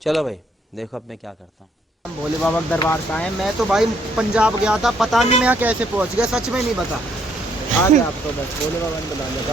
चलो भाई देखो अब मैं क्या करता हूँ। हम भोले बाबा के दरबार से आए। मैं तो भाई पंजाब गया था पता नहीं मैं यहाँ कैसे पहुँच गया सच में नहीं पता। आ गया आप तो बस भोले बाबा ने बुला लिया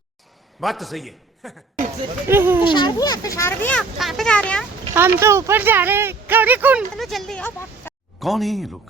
बात तो सही है। कहाँ पे जा रहे हैं हम तो ऊपर जा रहे हैं गौरी कुंड। चलो जल्दी आओ कौन है ये लोग?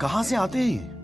कहाँ से आते हैं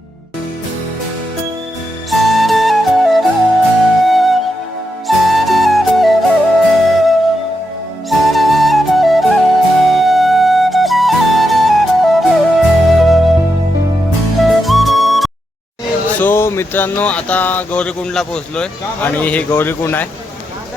मित्रांनो आता गौरीकुंडला पोहोचलोय आणि हे गौरीकुंड आहे.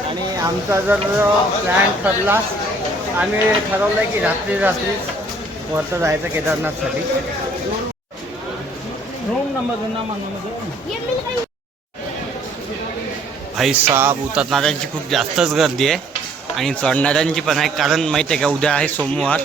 आणि आमचा जर प्लॅन ठरला आम्ही ठरवलं आहे की रात्री रात्री वरतं जायचं केदारनाथसाठी. भाई साहेब उतरणाऱ्यांची खूप जास्तच गर्दी आहे आणि चढणाऱ्यांची पण आहे. कारण माहिती आहे का उद्या आहे सोमवार.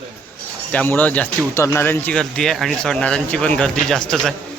त्यामुळं जास्ती उतरणाऱ्यांची गर्दी आहे आणि चढणाऱ्यांची पण गर्दी जास्तच आहे.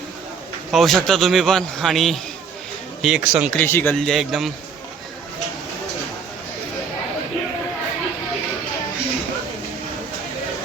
पाहू शकता तुम्ही पण. आणि ही एक संकरीशी गल्ली आहे एकदम.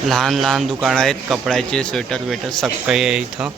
लहान लहान दुकानं आहेत. कपड्याचे स्वेटर वेटर सगळं काही आहे इथं.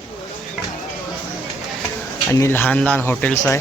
आणि लहान लहान हॉटेल्स आहे.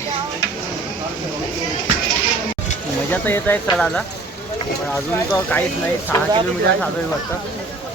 मजा तर येत आहे चढायला पण अजून तर काहीच नाही. सहा किलोमीटर चालू वाटतं.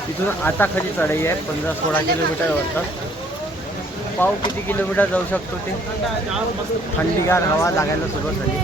तिथून आता खरी चढाई आहे. पंधरा सोळा किलोमीटर वाटतं. पाव किती किलोमीटर जाऊ शकतो ते? थंडीगार हवा लागायला सुरुवात झाली.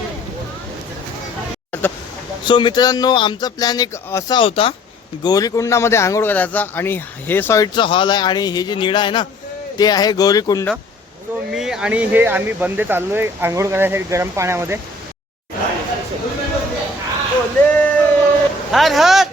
सो मित्रांनो आमचा प्लॅन एक असा होता. गौरीकुंडामध्ये आंघोळ करायचा आणि हे साईडचं हॉल आहे आणि हे जे निळा आहे ना ते आहे गौरीकुंड. सो मी आणि हे आम्ही बंदे चाललो आहे आंघोळ करायसाठी गरम पाण्यामध्ये. हर हर!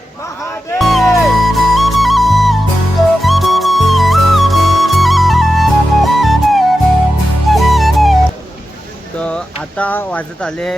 वाजत आले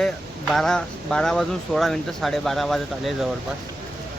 बारा बारा वाजून सोळा मिनटं साडेबारा वाजत आले जवळपास.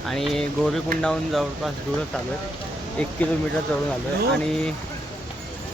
आणि गौरीकुंडाहून जवळपास दूरच आलो आहे. एक किलोमीटर चढून आलो आहे आणि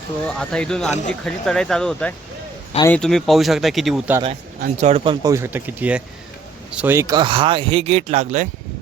सो आता इथून आमची खरी चढाई चालू होत आहे. आणि तुम्ही पाहू शकता किती उतार आहे. आणि चढ पण पाहू शकता किती आहे. सो एक हा हे गेट लागलं आहे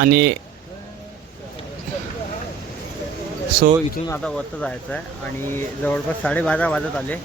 आणि सो इथून आता वरतं जायचं आहे. आणि जवळपास साडेबारा वाजत आले.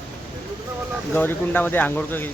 गौरीकुंडामध्ये आंघोळ केली.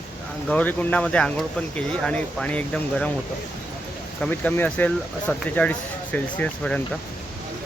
गौरीकुंडामध्ये आंघोळ पण केली आणि पाणी एकदम गरम होतं. कमीत कमी असेल सत्तेचाळीस सेल्सिअसपर्यंत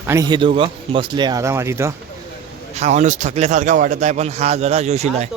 आणि हे दोघं बसले आरामात इथं. हा माणूस थकल्यासारखा वाटत आहे पण हा जरा जोशीला आहे.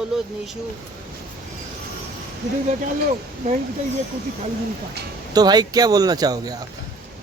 तो भाई क्या बोलना चाहोगे आप?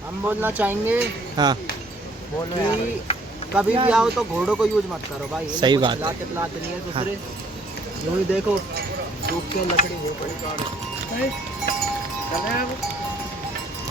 हम बोलना चाहेंगे हाँ। कि कभी भी आओ तो घोड़ों को यूज मत करो भाई। सही बात है। हाँ। लाते पिलाते नहीं है दूसरे यूं ही देखो सूख के लकड़ी वो पड़ी काट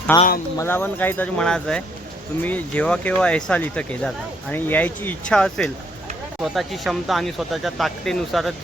हा मला पण काहीतरी म्हणायचं आहे. तुम्ही जेव्हा केव्हा येसाल इथं केदारनाथ आणि यायची इच्छा असेल स्वतःची क्षमता आणि स्वतःच्या ताकदीनुसारच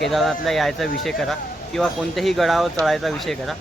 केदारनाथला यायचा विषय करा किंवा कोणत्याही गडावर चढायचा विषय करा.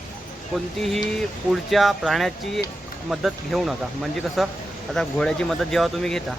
कोणतीही पुढच्या प्राण्याची मदत घेऊ नका. म्हणजे कसं आता घोड्याची मदत जेव्हा तुम्ही घेता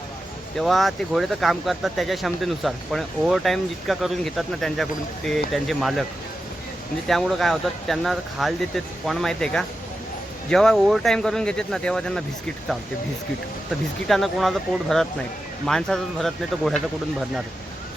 तेव्हा ते घोडे तर काम करतात त्याच्या क्षमतेनुसार पण ओव्हरटाईम जितका करून घेतात ना त्यांच्याकडून ते त्यांचे मालक. म्हणजे त्यामुळं काय होतं त्यांना खाल देते पण माहिती आहे का? जेव्हा ओव्हरटाईम करून घेतात ना तेव्हा त्यांना भिस्किट चालते भिस्किट तर बिस्किटांना कोणाचं पोट भरत नाही. माणसाचंच भरत नाही तर घोड्याचं कुठून भरणार?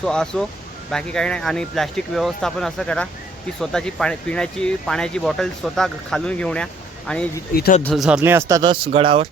सो असो बाकी काही नाही. आणि प्लॅस्टिक व्यवस्थापन असं करा की स्वतःची पाणी पिण्याची पाण्याची बॉटल स्वतः खालून घेऊन या. आणि इथं झरणे असतातच गडावर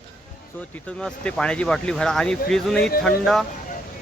सो तिथूनच ते पाण्याची बाटली भरा आणि फ्रीजूनही थंड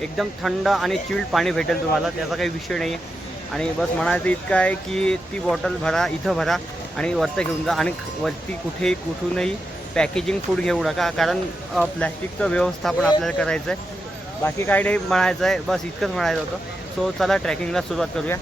एकदम थंड आणि चिल्ड पाणी भेटेल तुम्हाला त्याचा काही विषय नाही आहे आणि बस म्हणायचं इतकं आहे की ती बॉटल भरा इथं भरा आणि वरती घेऊन जा. आणि वरती कुठेही कुठूनही पॅकेजिंग फूड घेऊ नका कारण प्लॅस्टिकचं व्यवस्थापन आपल्याला करायचं आहे बाकी काही नाही म्हणायचं आहे बस इतकंच म्हणायचं होतं. सो चला ट्रॅकिंगला सुरुवात करूया.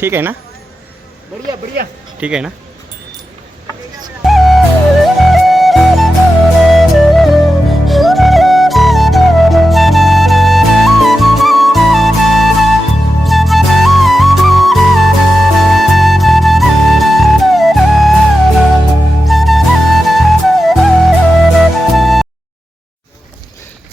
ठीक आहे ना? बढ़िया बढ़िया. ठीक आहे ना?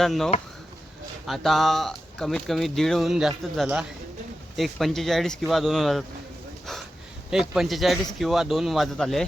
मित्रांनो आता कमीत कमी दीडहून जास्तच झाला. एक पंचेचाळीस किंवा दोन वाजत एक पंचेचाळीस किंवा दोन वाजत आले.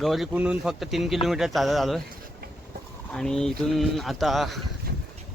गौरीकुंडून फक्त तीन किलोमीटर चालत आलो आहे आणि इथून आता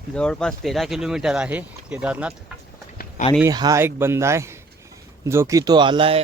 जवळपास तेरा किलोमीटर आहे केदारनाथ. आणि हा एक बंद आहे जो की तो आला आहे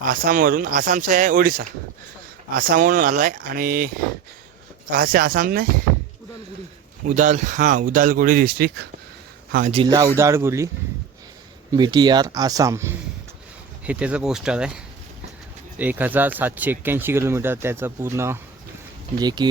आसामवरून. आसामचा आहे ओडिसा. आसामवरून आला आहे आणि कहा आसाम नाही उदाल हां उदालगुडी डिस्ट्रिक्ट हां जिल्हा Udalguri B T R Assam. हे त्याचं पोस्टर आहे. एक हजार सातशे एक्क्याऐंशी किलोमीटर त्याचं पूर्ण जे की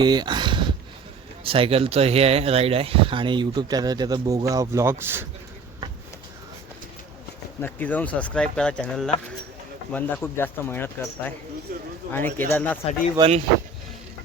सायकलचं हे आहे राईड आहे. आणि यूट्यूब चॅनल त्याचं बोगा व्लॉग्स नक्की जाऊन सबस्क्राईब करा चॅनलला बंदा खूप जास्त मेहनत करत आहे आणि केदारनाथसाठी पण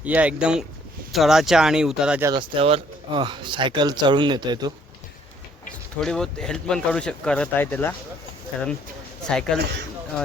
या एकदम चढाच्या आणि उताराच्या रस्त्यावर सायकल चढून नेतो आहे तो. थोडी बहुत हेल्प पण करू शक करत आहे त्याला. कारण सायकल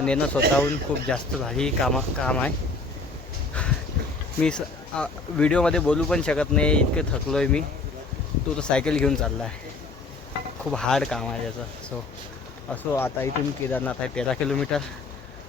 नेणं स्वतःहून खूप जास्त भारी कामा काम आहे. मी स व्हिडिओमध्ये बोलू पण शकत नाही इतके थकलो आहे मी. तो तो सायकल घेऊन चालला आहे. खूप हार्ड काम आहे त्याचं. सो असो आता इथून केदारनाथ आहे तेरा किलोमीटर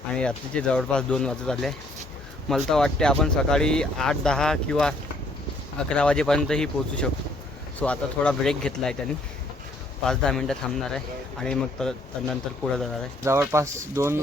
आणि रात्रीचे जवळपास दोन वाजत आले. मला तर वाटते आपण सकाळी आठ दहा किंवा अकरा वाजेपर्यंतही पोचू शकतो. सो आता थोडा ब्रेक घेतला आहे त्यांनी. पाच दहा मिनटं थांबणार आहे आणि मग परत त्यानंतर पुढं जाणार आहे. जवळपास दोन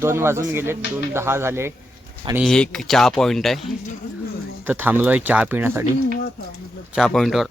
दोन वाजून गेलेत दोन दहा झाले. आणि हे एक चहा पॉईंट आहे. तर थांबलो आहे चहा पिण्यासाठी. चहा पॉईंटवर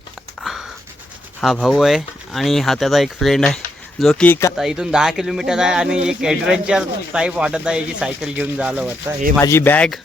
हा भाऊ आहे आणि हा त्याचा एक फ्रेंड आहे. जो की इथून दहा किलोमीटर आहे आणि एक ॲडव्हेंचर टाईप वाटत आहे याची सायकल घेऊन जायला वरतं हे माझी बॅग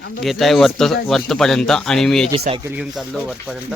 घेत आहे वरत वरतपर्यंत आणि मी याची सायकल घेऊन चाललो वरपर्यंत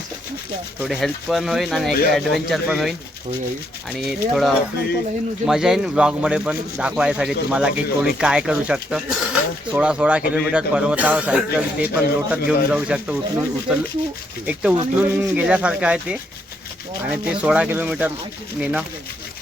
थोडी हेल्प पण होईल आणि एक ॲडव्हेंचर पण होईल. आणि थोडं मजा येईल ब्लॉगमध्ये पण. दाखवायसाठी तुम्हाला की कोणी काय करू शकतं. सोळा सोळा किलोमीटर पर्वतावर सायकल ते पण लोटत घेऊन जाऊ शकतं उचलून उचल एक तर उचलून गेल्यासारखं आहे ते. आणि ते सोळा किलोमीटर नेणं.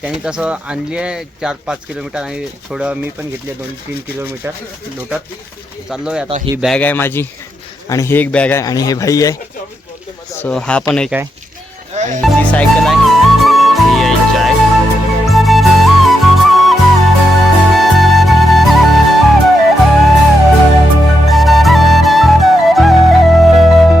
त्यांनी तसं आणली आहे चार पाच किलोमीटर आणि थोडं मी पण घेतले दोन तीन किलोमीटर लोटत. चाललो आहे आता. ही बॅग आहे माझी आणि ही एक बॅग आहे आणि हे भाई आहे. सो हा पण एक आहे. आणि ही सायकल आहे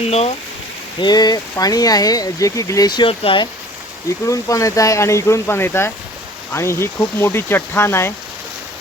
मित्रांनो हे पाणी आहे जे की ग्लेशियरचं आहे. इकडून पण येत आहे आणि इकडून पण येत आहे. आणि ही खूप मोठी चट्टान आहे.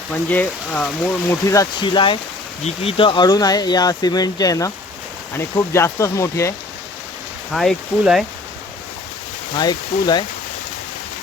म्हणजे अं, मो मोठीचा शिला आहे जी की इथं अडून आहे या सिमेंटच्या आहे ना आणि खूप जास्तच मोठी आहे. हा एक पूल आहे. हा एक पूल आहे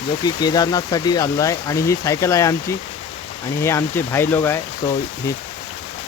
जो की केदारनाथसाठी आलेला आहे. आणि ही सायकल आहे आमची. आणि हे आमचे भाई लोक आहे. सो हे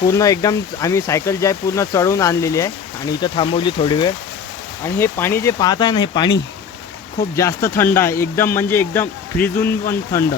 पूर्ण एकदम आम्ही सायकल जी आहे पूर्ण चढवून आणलेली आहे आणि इथं थांबवली थोडी वेळ. आणि हे पाणी जे पाहत आहे ना हे पाणी खूप जास्त थंड आहे. एकदम म्हणजे एकदम फ्रीजून पण थंड.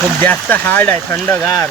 खूप जास्त हार्ड आहे थंडगार.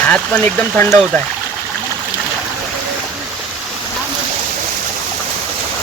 हात पण एकदम थंड होत आहे.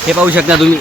हे पाहू शकता तुम्ही.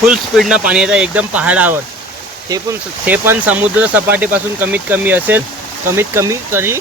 फुल स्पीडनं पाणी येतं एकदम पहाडावर. ते पण ते पण समुद्र सपाटीपासून कमीत कमी असेल कमीत कमी तरी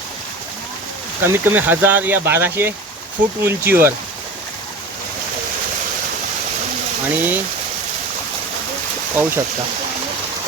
कमीत कमी हजार या बाराशे फूट उंचीवर. आणि पाहू शकता.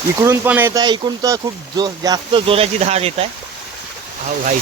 इकडून पण येत आहे इकडून तर खूप जो जास्त जोराची धार येत आहे. हा भाई.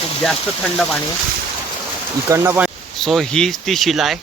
खूप जास्त थंड पाणी आहे. इकडनं पण सो हीच ती शिला आहे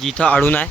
जिथं अडून आहे.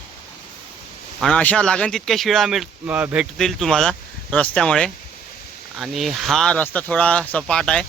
आणि अशा लागण तितक्या शिळा मिळ भेटतील तुम्हाला रस्त्यामुळे. आणि हा रस्ता थोडा सपाट आहे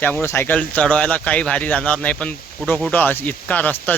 त्यामुळे सायकल चढवायला काही भारी जाणार नाही पण कुठं कुठं अस- इतका रस्ता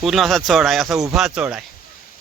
पूर्ण असा चढ आहे असा उभा चढ आहे.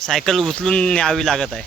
सायकल उचलून न्यावी लागत आहे.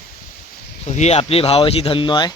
सो ही आपली भावाची धन्नो आहे.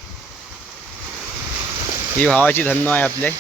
ही भावाची धन्नो आहे आपले.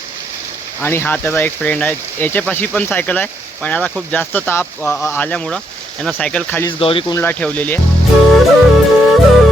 आणि हा त्याचा एक फ्रेंड आहे. याच्यापाशी पण सायकल आहे. पण याला खूप जास्त ताप आल्यामुळं यानं सायकल खालीच गौरीकुंडला ठेवलेली आहे.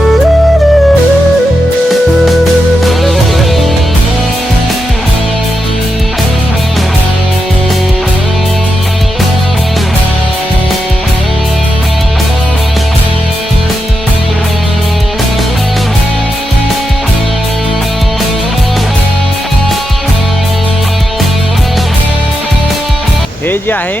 जे आहे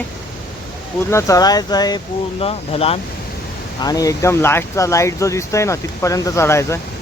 पूर्ण चढायचं आहे पूर्ण ढलान. आणि एकदम लास्टचा लाइट जो दिसतोय ना तिथपर्यंत चढायचं आहे.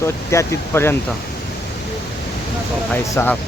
तो त्या तिथपर्यंत. भाई साहब.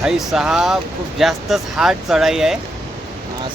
भाई साहब खूप जास्तच हार्ड चढाई आहे.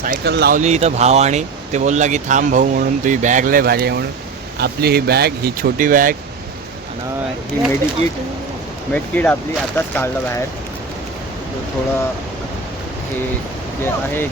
सायकल लावली इथं भावाने. ते बोलला की थांब भाऊ म्हणून तुझी बॅग लय भारी आहे म्हणून. आपली ही बॅग ही छोटी बॅग आणि ही मेडिकिट मेडकिट आपली आताच काढलं बाहेर. थोडं हे जे आहे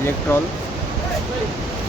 Electral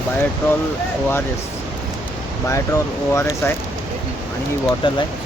Biotrol O R S Biotrol O R S आहे आणि ही बॉटल आहे.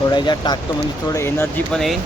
थोड्या याच्यात टाकतो म्हणजे थोडं एनर्जी पण येईल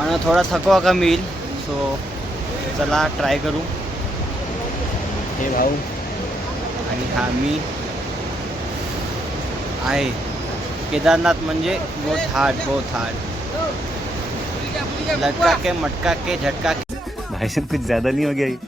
आणि थोडा थकवा कमी येईल. सो चला ट्राय करू. हे भाऊ आणि हा मी आहे. केदारनाथ म्हणजे बहुत हार्ड बहुत हार्ड लटका के मटका के झटका के भाई साहब कुछ ज्यादा नहीं हो गया ये?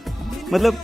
मतलब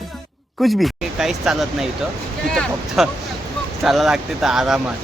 कुछ भी। काहीच चालत नाही इथं. इथं फक्त चालायला लागते तर आरामात.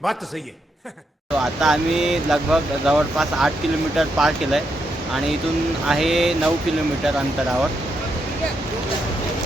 बात तो सही है तो आता आम्ही लगभग जवळपास आठ किलोमीटर पार केलं आहे आणि इथून आहे नऊ किलोमीटर अंतरावर.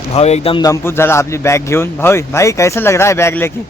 भाऊ एकदम दमपूत झाला आपली बॅग घेऊन. भाऊ भाई कैसा लग रहा है बैग लेके?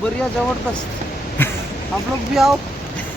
बढ़िया जबरदस्त. हम लोग भी आओ.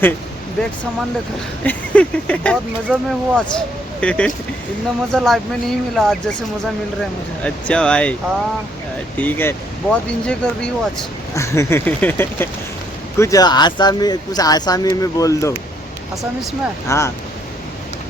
बैग सामान लेकर बहुत मज़े में हो आज इतना मज़ा लाइफ में नहीं मिला आज जैसे मज़ा मिल रहा है मुझे अच्छा भाई हाँ ठीक है बहुत इंजॉय कर रही हो आज कुछ आसामी कुछ आसामी में बोल दो আসামিস মে हाँ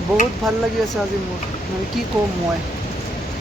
বহুত ভাল লাগি আছে আজি মোৰ মানে কি ক'ম মই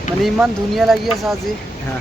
মানে ইমান ধুনীয়া লাগি আছে আজি हाँ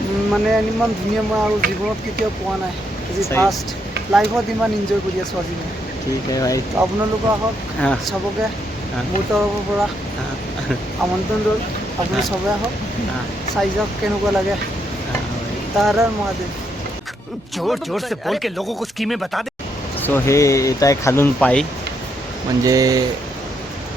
উম, মানে ইমান ধুনীয়া মই আৰু জীৱনত কেতিয়াও পোৱা নাই আজি Same. ফাৰ্ষ্ট লাইফত ইমান এনজয় কৰি আছোঁ আজি মই ठीक है भाई তো আপোনালোকো আহক हाँ চাবগৈ हाँ মোৰ তৰফৰ পৰা हाँ আমন্ত্ৰণ ৰ'ল আপুনি হা। চবে আহক हाँ চাই যাওক কেনেকুৱা লাগে हाँ भाई তাৰ মহাদেৱ जोर जोर से बोल के लोगों को स्कीमें बता दे सो हे येत आहे खालून पायी म्हणजे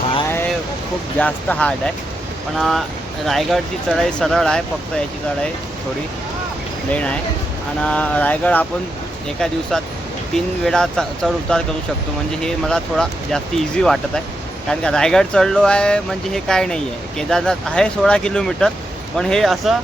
पाय खूप जास्त हार्ड आहे पण अं, रायगडची चढाई सरळ आहे फक्त याची चढाई थोडी प्लेन आहे आणि रायगड आपण एका दिवसात तीन वेळा च चढ उतार करू शकतो. म्हणजे हे मला थोडा जास्त इझी वाटत आहे. कारण का रायगड चढलो आहे म्हणजे हे काय नाही आहे केदारनाथ आहे सोळा किलोमीटर पण हे असं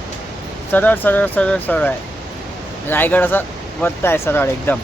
सरळ सरळ सरळ सरळ आहे. रायगड असं वरतं आहे सरळ एकदम.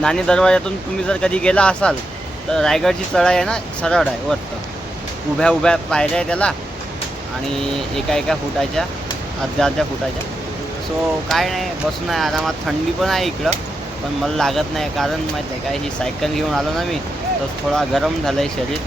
नाणे दरवाजातून तुम्ही जर कधी गेला असाल तर रायगडची चढाई आहे ना सरळ आहे वरतं. उभ्या उभ्या पायऱ्या आहे त्याला आणि एका एका फुटाच्या अर्ध्या अर्ध्या फुटाच्या. सो काय नाही बसून आहे. आरामात थंडी पण आहे इकडं पण मला लागत नाही. कारण माहीत आहे काय ही सायकल घेऊन आलो ना मी तर थोडा गरम झालं आहे शरीर.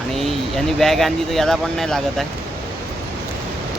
आणि यांनी बॅग आणली तर याला पण नाही लागत आहे.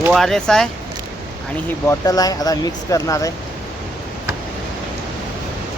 ओ आर एस आहे आणि ही बॉटल आहे. आता मिक्स करणार आहे.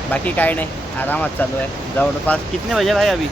बाकी काय नाही आरामात चालू आहे. जवळपास कितने बजे भाई अभी?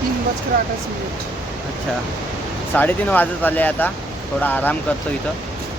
तीन वाजकर आठाच मिनिट. अच्छा. साडेतीन वाजत आले आता. थोडा आराम करतो इथं.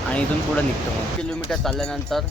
आणि इथून पुढं निघतो. मग किलोमीटर चालल्यानंतर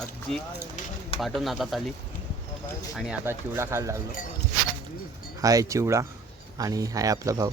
अगदी पाठवून आता आली. आणि आता चिवडा खायला लागलो. हाय चिवडा आणि हाय आपला भाऊ.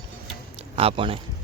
हा पण आहे.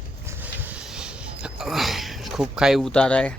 खूप काही उतार आहे.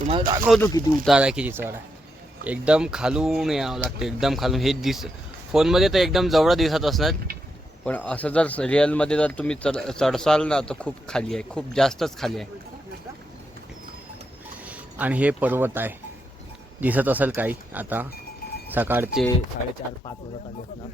तुम्हाला दाखवतो किती उतार आहे किती चढ आहे. एकदम खालून यावं लागतं एकदम खालून. हे दिस फोनमध्ये तर एकदम जवळ दिसत असणार. पण असं जर रिअलमध्ये जर तुम्ही चढ चढसाल ना तर खूप खाली आहे. खूप जास्तच खाली आहे. आणि हे पर्वत आहे. दिसत असेल काही. आता सकाळचे साडेचार पाच वाजत आले असणार.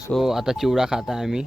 सो आता चिवडा खात आहे आम्ही.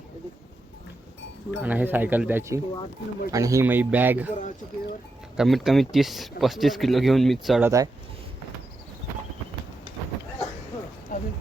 आणि हे सायकल त्याची. आणि ही माझी बॅग कमीत कमी तीस पस्तीस किलो घेऊन मी चढत आहे.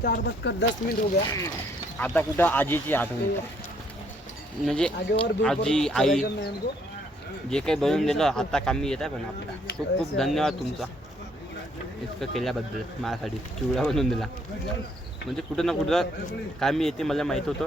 चार बजकर दस मिनट हो गया. आता कुठं आजीची आठवण. म्हणजे आजी आई. जे काही बनवून दिलं आता कामी येत आहे पण आपला. खूप खूप धन्यवाद तुमचा. इतकं केल्याबद्दल माझ्यासाठी. चिवडा बनवून दिला. म्हणजे कुठं ना कुठं कामी येते मला माहीत होतं.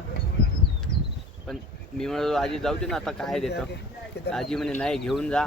पण मी म्हणतो आजी जाऊ दे ना आता काय देतं? आजी म्हणे नाही घेऊन जा.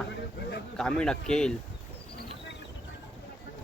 कामी नक्की येईल.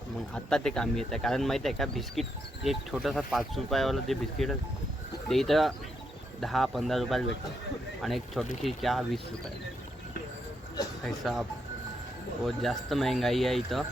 मग आत्ता ते कामी येत आहे. कारण माहीत आहे का बिस्किट एक छोटासा पाच रुपयावाला जे बिस्किट ते इथं दहा पंधरा रुपयाला भेटतं. आणि एक छोटीशी चहा वीस रुपये हिसाब बहुत जास्त महंगाई आहे इथं.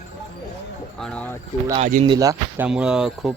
आणि चिवडा आजीन दिला त्यामुळं खूप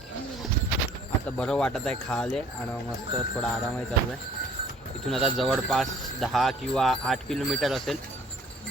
आता बरं वाटत आहे खाले आणि मस्त थोडा आरामही चालू आहे. इथून आता जवळपास दहा किंवा आठ किलोमीटर असेल.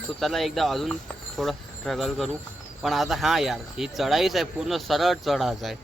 सो त्याला एकदा अजून थोडं स्ट्रगल करू. पण आता हां यार ही चढाईच आहे पूर्ण सरळ चढाच आहे.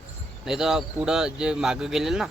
नाही तर पुढं जे मागं गेलेलं ना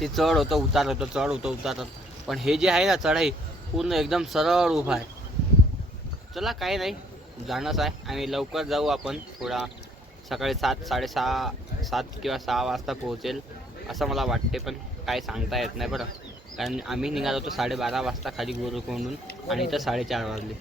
ते चढ होतं उतार होतं चढ होतं उतार पण हे जे आहे ना चढाई पूर्ण एकदम सरळ उभा आहे. चला काही नाही. जाणंच आहे. आणि लवकर जाऊ आपण. थोडा सकाळी सात साडेसहा सात किंवा सहा वाजता पोहोचेल असं मला वाटते. पण काय सांगता येत नाही बरं. कारण आम्ही निघालो होतो साडेबारा वाजता खाली गोरुकोंडून आणि इथं साडेचार वाजले.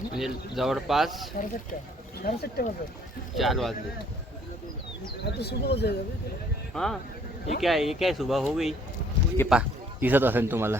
म्हणजे जवळपास चार वाजले. हाँ ये क्या है ये क्या है सुबह हो गई. ये पा दिसत असेल तुम्हाला.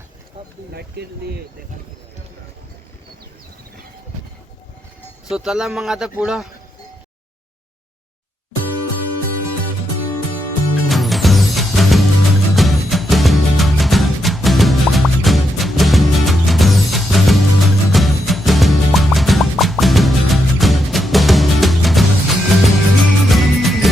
सो मग आता पुढं